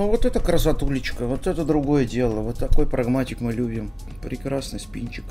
Ну вот это красотулечка, вот это другое дело. Вот такой прагматик мы любим. Прекрасный спинчик.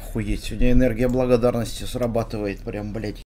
Охуеть, сегодня энергия благодарности срабатывает прям, блядь.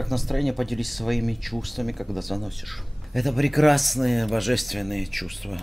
Как настроение? Поделись своими чувствами, когда заносишь. Это прекрасные, божественные чувства.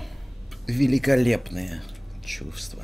Великолепные чувства.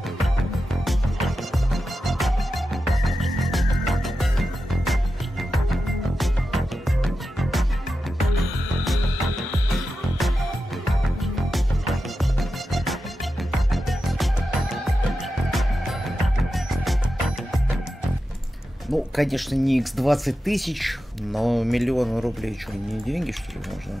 Ну, конечно, не x20 тысяч, но миллион рублей, что, не деньги, что ли, можно?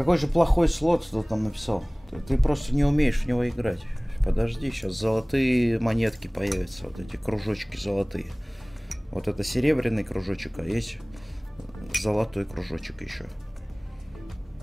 Какой же плохой слот ты там написал? Ты, просто не умеешь в него играть. Подожди, сейчас золотые монетки появятся, вот эти кружочки золотые. Вот это серебряный кружочек, а есть золотой кружочек еще.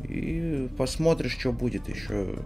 И посмотришь, что будет еще.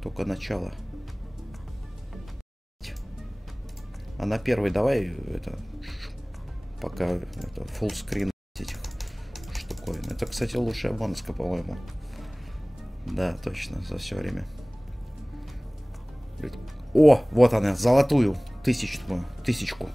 Только начало. А на первый давай это пока это full screen штуковин. Это, кстати, лучшая бонуска, по-моему. Да, точно, за все время. О, вот она, золотую. Тысячную. Тысячку.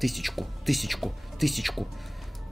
Тысячку. Тысячку. Тысячку.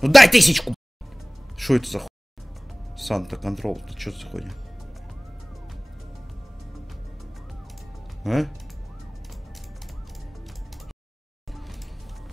Ну дай тысячку! Что это за хуй? Санта контрол. Ты что за хуйня? А?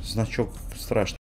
Значок страшный.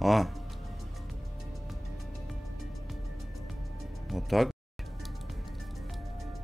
А. Вот так.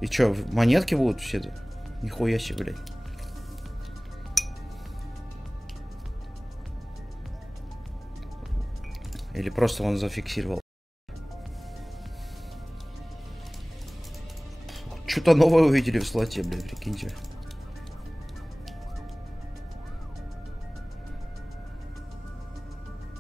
И чё, монетки будут все? Нихуя себе, блядь. Или просто он зафиксировал. Что-то новое увидели в слоте, блядь, прикиньте.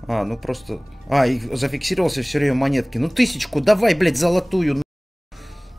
А, ну просто... А, и зафиксировался все время монетки. Ну тысячку, давай, блядь, золотую.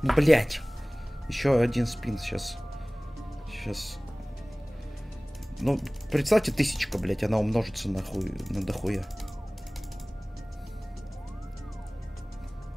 Ну, блядь. Еще один спин сейчас. Сейчас. Ну, представьте, тысячка, блядь, она умножится на хуй, на дохуя.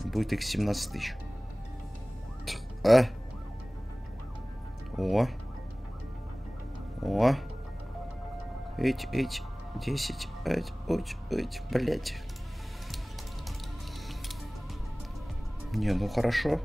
Будет их 17 тысяч. А? О. О. Эти, эти. 10, 5, 8, 8, блять. Не, ну хорошо.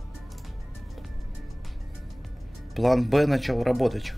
План Б начал работать.